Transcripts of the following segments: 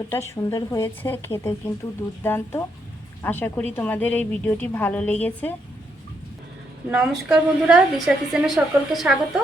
কতটা সুন্দর হয়েছে খেতে কিন্তু দুর্দান্ত। আশা করি তোমাদের এই ভিডিওটি ভালো লেগেছে। নমস্কার বন্ধুরা দিশা কিচেনে সকলকে স্বাগত।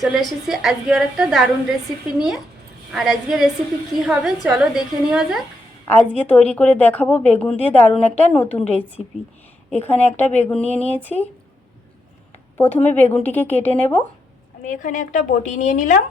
চলে এসেছি আজকে আর একটা দারুণ রেসিপি নিয়ে। আর আজকে রেসিপি কি হবে চলো দেখে নেওয়া যাক। আজকে তৈরি করে দেখাবো বেগুন দিয়ে দারুণ একটা নতুন রেসিপি এখানে একটা বেগুন নিয়ে নিয়েছি। প্রথমে বেগুনটিকে কেটে নেব। আমি এখানে একটা বটি নিয়ে নিলাম।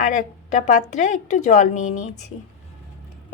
আর একটা পাত্রে একটু জল নিয়ে নিয়েছি।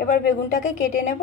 এবার বেগুনটাকে কেটে নেব।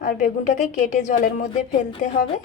আর বেগুনটাকে কেটে জলের মধ্যে ফেলতে হবে।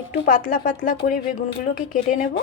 একটু পাতলা পাতলা করে বেগুনগুলোকে কেটে নেব।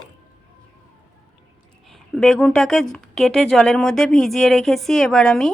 বেগুনটাকে কেটে জলের মধ্যে ভিজিয়ে রেখেছি। এবার আমি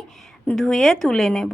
ধুয়ে তুলে নেব।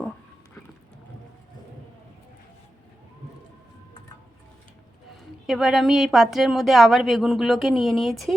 এবার আমি এই পাত্রের মধ্যে আবার বেগুনগুলোকে নিয়ে নিয়েছি।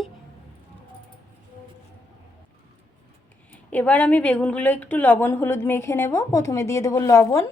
এবার আমি বেগুনগুলো একটু লবণ, হলুদ মেখে নেব। প্রথমে দিয়ে দেব লবণ,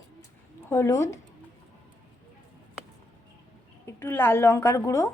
হলুদ, একটু লাল লঙ্কার গুঁড়ো।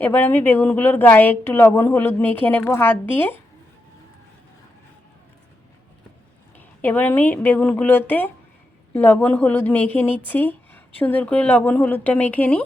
এবার আমি বেগুনগুলোর গায়ে একটু লবণ, হলুদ মেখে নেব হাত দিয়ে। এবার আমি বেগুনগুলোতে লবণ, হলুদ মেখে নিচ্ছি। সুন্দর করে লবণ, হলুদটা মেখে নিই।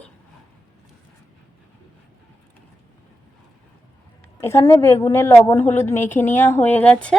এখানে বেগুনের লবণ, হলুদ মেখে নেওয়া হয়ে গেছে।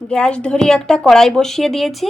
গ্যাস ধরিয়ে একটা কড়াই বসিয়ে দিয়েছি।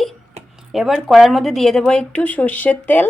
এবার কড়ার মধ্যে দিয়ে দেবো একটু সর্ষের তেল।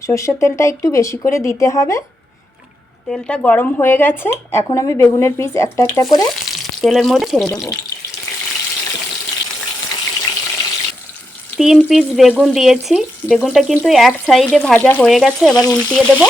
সর্ষের তেলটা একটু বেশি করে দিতে হবে। তেলটা গরম হয়ে গেছে, এখন আমি বেগুনের পিস একটা একটা করে তেলের মধ্যে ছেড়ে দেবো। তিন পিস বেগুন দিয়েছি, বেগুনটা কিন্তু এক সাইডে ভাজা হয়ে গেছে, এবার উল্টিয়ে দেব।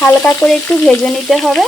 হালকা করে একটু ভেজে নিতে হবে।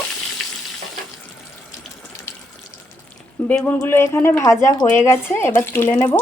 বেগুনগুলো এখানে ভাজা হয়ে গেছে, এবার তুলে নেব।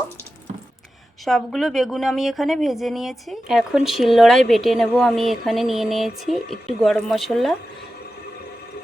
সবগুলো বেগুন আমি এখানে ভেজে নিয়েছি। এখন শিলনোড়ায় বেটে নেব, আমি এখানে নিয়ে নিয়েছি একটু গরম মশলা,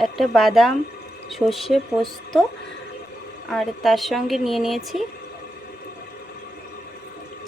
একটা বাদাম, সর্ষে পোস্ত, আর তার সঙ্গে নিয়ে নিয়েছি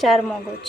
চার মগজ।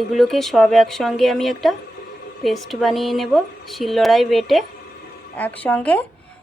এগুলোকে সব একসঙ্গে আমি একটা পেস্ট বানিয়ে নেব শিলনোড়ায় বেটে একসঙ্গে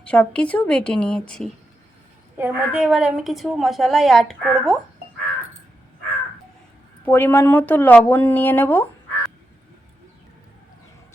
সব কিছু বেটে নিয়েছি। এর মধ্যে এবার আমি কিছু মশলা অ্যাড করব। পরিমাণ মতো লবণ নিয়ে নেব।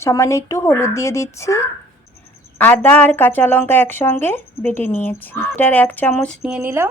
সামান্য একটু হলুদ দিয়ে দিচ্ছি। আদা আর কাঁচা লঙ্কা একসঙ্গে বেটে নিয়েছি। এটার এক চামচ নিয়ে নিলাম।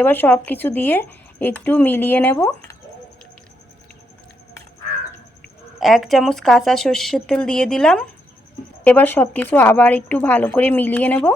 এবার সব কিছু দিয়ে একটু মিলিয়ে নেব। এক চামচ কাঁচা সর্ষের তেল দিয়ে দিলাম। এবার সব কিছু আবার একটু ভালো করে মিলিয়ে নেব।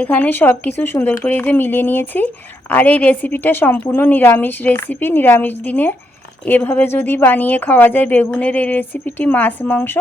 এখানে সব কিছু সুন্দর করে যে মিলিয়ে নিয়েছি। আর এই রেসিপিটা সম্পূর্ণ নিরামিষ রেসিপি নিরামিষ দিনে। এভাবে যদি বানিয়ে খাওয়া যায়, বেগুনের এই রেসিপিটি মাছ, মাংস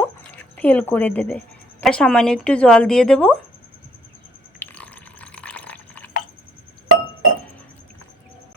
ফেল করে দেবে। আর সামান্য একটু জল দিয়ে দেব।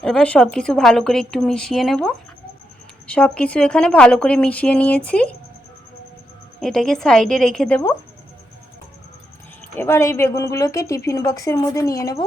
এবার সব কিছু ভালো করে একটু মিশিয়ে নেব। সব কিছু এখানে ভালো করে মিশিয়ে নিয়েছি। এটাকে সাইডে রেখে দেব। এবার এই বেগুনগুলোকে টিফিন বক্সের মধ্যে নিয়ে নেব।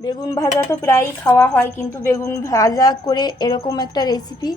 বেগুন ভাজা তো প্রায়ই খাওয়া হয়, কিন্তু বেগুন ভাজা করে এরকম একটা রেসিপি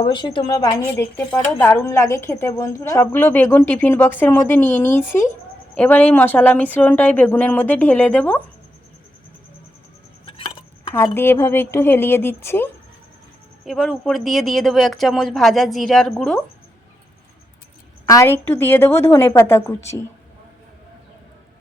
অবশ্যই তোমরা বানিয়ে দেখতে পারো, দারুণ লাগে খেতে বন্ধুরা। সবগুলো বেগুন টিফিন বক্সের মধ্যে নিয়ে নিয়েছি। এবার এই মশলা মিশ্রণটাই বেগুনের মধ্যে ঢেলে দেব। হাত দিয়ে এভাবে একটু হেলিয়ে দিচ্ছি। এবার উপর দিয়ে দিয়ে দেবো এক চামচ ভাজা জিরার গুঁড়ো। আর একটু দিয়ে দেবো ধনে পাতা কুচি।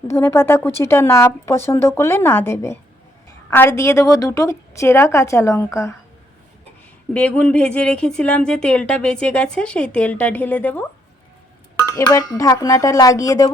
ধনে পাতা কুচিটা না পছন্দ করলে না দেবে। আর দিয়ে দেবো দুটো চেরা কাঁচা লঙ্কা। বেগুন ভেজে রেখেছিলাম যে তেলটা বেঁচে গেছে, সেই তেলটা ঢেলে দেব। এবার ঢাকনাটা লাগিয়ে দেব।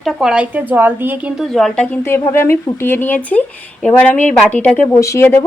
একটা কড়াইতে জল দিয়ে কিন্তু জলটা কিন্তু এভাবে আমি ফুটিয়ে নিয়েছি। এবার আমি এই বাটিটাকে বসিয়ে দেব।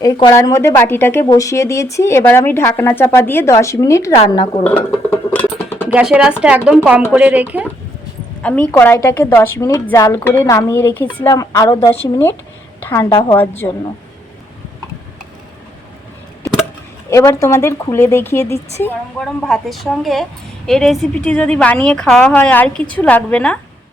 এই কড়ার মধ্যে বাটিটাকে বসিয়ে দিয়েছি। এবার আমি ঢাকনা চাপা দিয়ে দশ মিনিট রান্না করব। গ্যাসের আঁচটা একদম কম করে রেখে আমি কড়াইটাকে দশ মিনিট জাল করে নামিয়ে রেখেছিলাম আরও দশ মিনিট ঠান্ডা হওয়ার জন্য। এবার তোমাদের খুলে দেখিয়ে দিচ্ছি। গরম গরম ভাতের সঙ্গে এই রেসিপিটি যদি বানিয়ে খাওয়া হয় আর কিছু লাগবে না।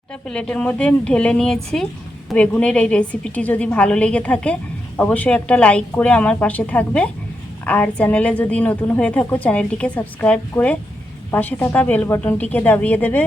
একটা প্লেটের মধ্যে ঢেলে নিয়েছি। বেগুনের এই রেসিপিটি যদি ভালো লেগে থাকে, অবশ্যই একটা লাইক করে আমার পাশে থাকবে। আর চ্যানেলে যদি নতুন হয়ে থাকো, চ্যানেলটিকে সাবস্ক্রাইব করে পাশে থাকা বেল বটনটিকে দাবিয়ে দেবে,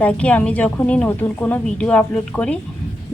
তাকে আমি যখনই নতুন কোনো ভিডিও আপলোড করি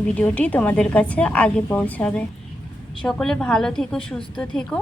ভিডিওটি তোমাদের কাছে আগে পৌঁছাবে। সকলে ভালো থেকো, সুস্থ থেকো।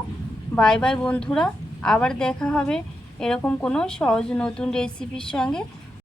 বাই বাই বন্ধুরা, আবার দেখা হবে এরকম কোনো সহজ নতুন রেসিপির সঙ্গে।